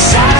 inside